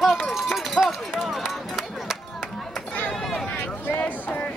coverage, good coverage. Red shirt,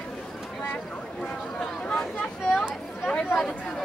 black. How's that feel? Right by the TV.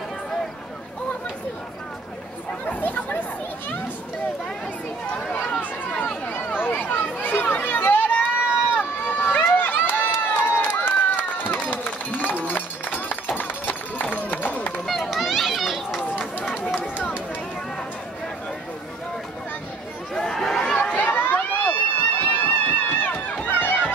Oh, I want to see it. I want to see, I want to see Ashton. Oh,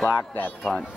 blocked that punt.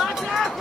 That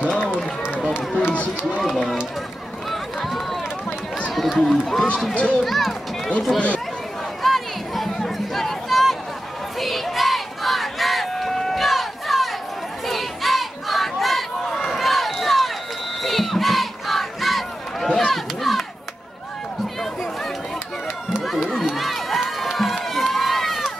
down about the 46-yard line. It's going to be first and 10.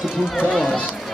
to keep going.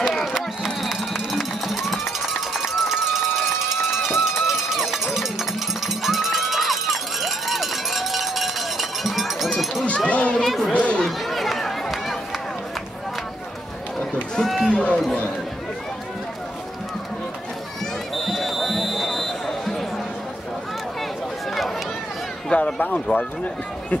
It's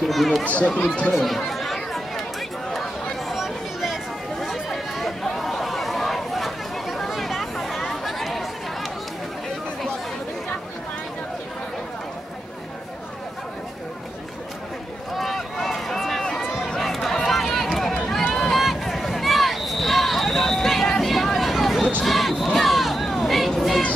going to be like second and ten.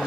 To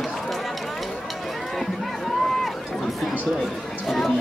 be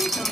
Dakota,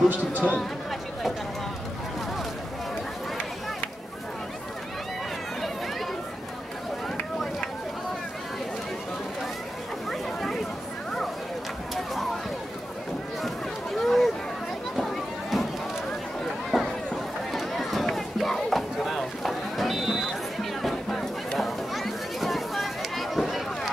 first and 10.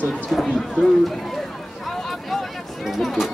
Like it's going to be third.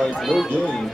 Like no gain.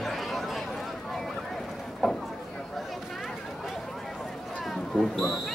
Fourth.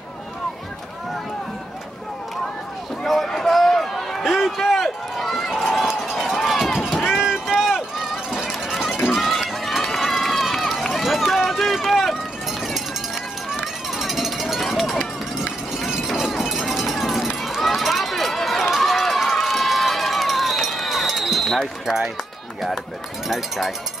But nice try.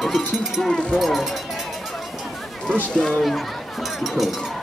Number two for the ball. First down, Dakota.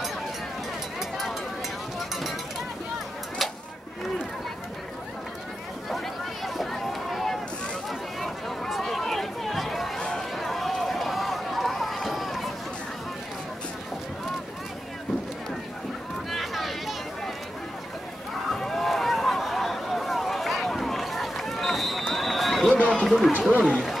Hand off to number 20.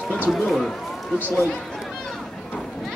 Spencer Miller. Looks like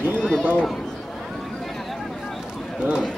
gain of about nine.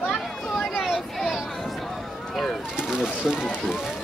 What quarter is this? to bring up second and short.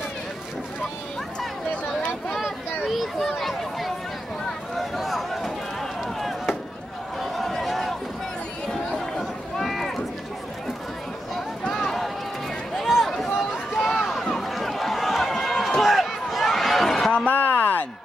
Come on.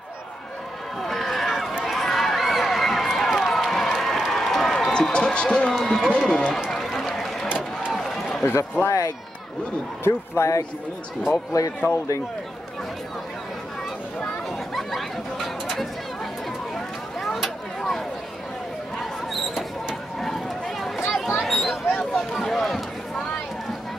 It's a touchdown, Dakota. There's a flag. Two flags. Hopefully it's holding.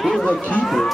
Quarterback keeper?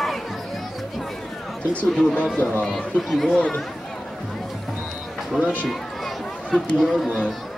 Takes it to about the uh, 51, correction, 50 yard line.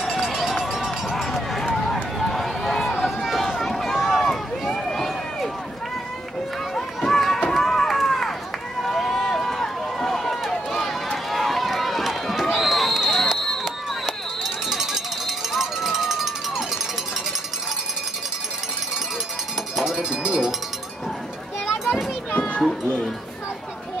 Right up the Dad, I gotta be down. short game.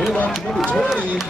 To number 20.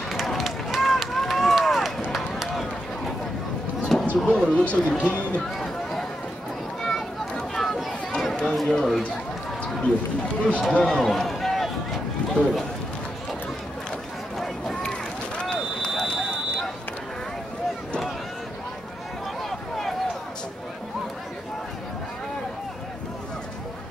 Spencer Miller looks like a gain. Nine yards. It's going to be a first down.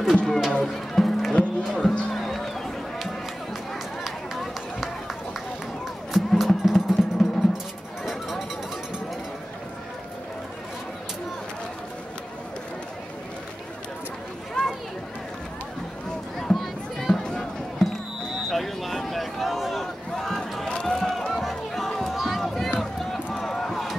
Skippers for out.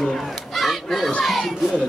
In! To 11. Wake Forest again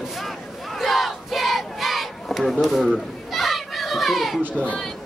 Don't give in! for another Fight for the first down.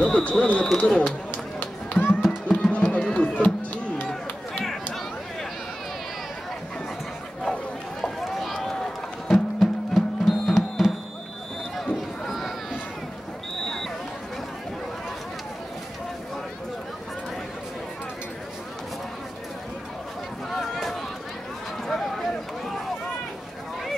Number 20 at the middle.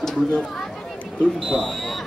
That's going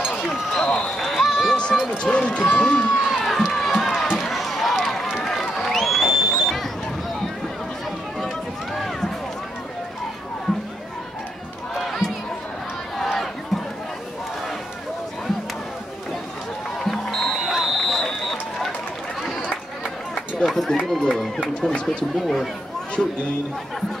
Number 20, Short gain.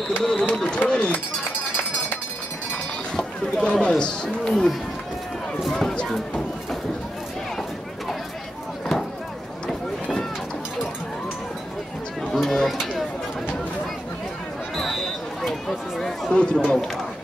The middle, number 20. Took it down by a smooth fourth and about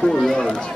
four yards.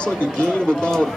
Looks like a gain of about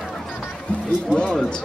eight yards.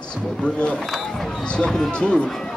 So bring up second and two.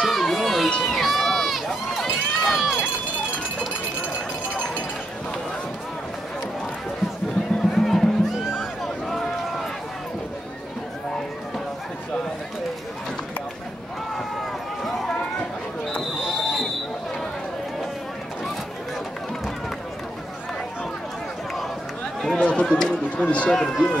22nd again.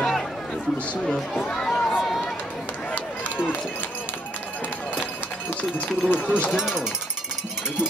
Anthony Messina. Looks like it's going to be a first down. Anthony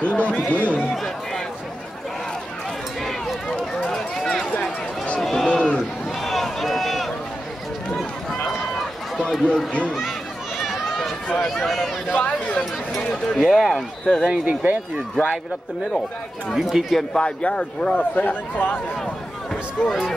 Handoff again. Looks like another five-yard gain. Yeah, and says anything fancy, just drive it up the middle. If you can keep getting five yards, we're all set. We score, scoring.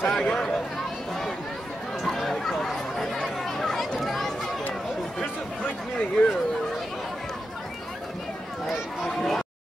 Tie game. Here's a quick minute here.